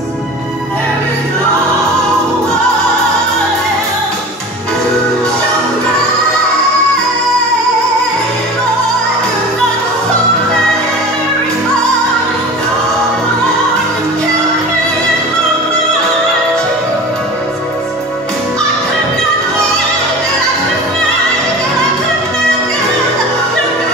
us.